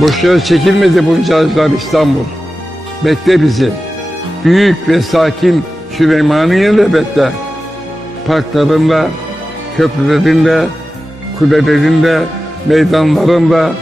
Boşuna çekilmedi bunca acılar İstanbul. Bekle bizi. Büyük ve sakin Süleymaniye'de bekle. Parklarında, köprülerinde, kulelerinde, meydanlarında,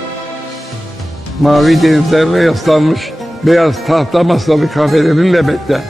mavi denizlerine yaslanmış beyaz tahta masalı kafelerinle bekle.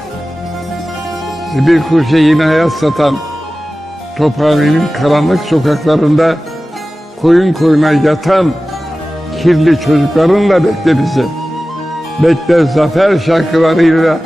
Bir kurşe yine hayat satan Tophane'nin karanlık sokaklarında koyun koyuna yatan kirli çocuklarınla bekle bizi. Bekle zafer şarkılarıyla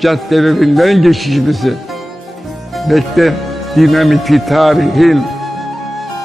caddelerinden geçişimizi. Bekle dinamiti tarihin.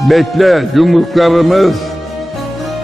Bekle yumruklarımız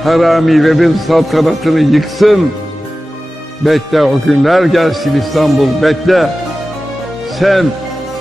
haramilerin saltanatını yıksın. Bekle o günler gelsin İstanbul bekle. Sen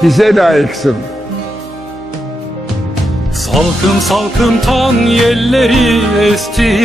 bize layıksın. Salkım salkım tan yelleri estiğinde.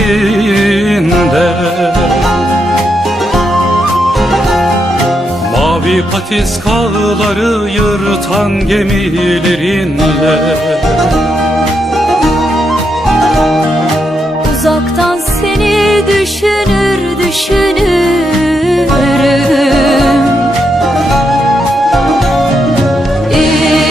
Mavi patiskaları yırtan gemilerinle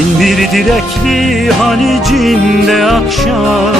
Bin bir dilekli hanicinde akşamlar.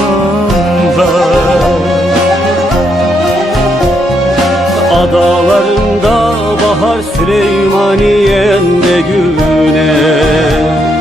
Adalarında bahar Süleymaniye'nde güneş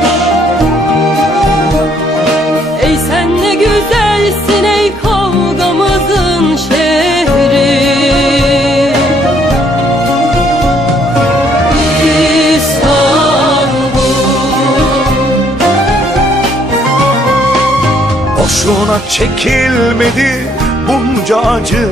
Boşuna çekilmedi bunca acılar.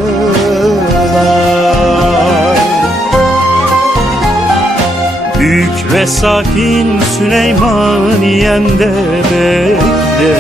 Büyük ve sakin Süleymaniye'nde bekle.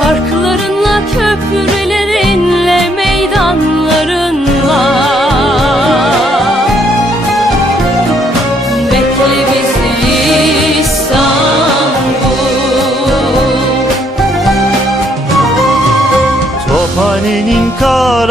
Parklarınla, köprülerinle,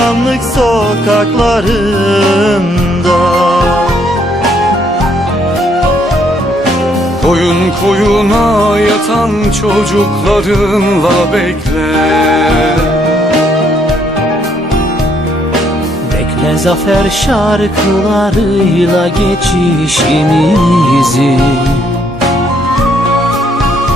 karanlık sokaklarında. Koyun koyuna yatan çocuklarınla bekle. Bekle zafer şarkılarıyla geçişimizi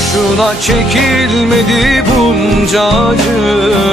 Boşuna çekilmedi bunca acılar.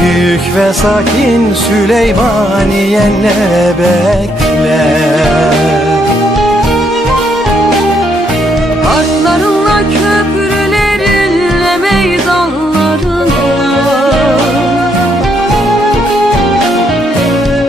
Büyük ve sakin Süleymaniye ne bekler. Parklarınla köprülerinle meydanlarınla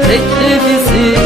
Bekle bizi.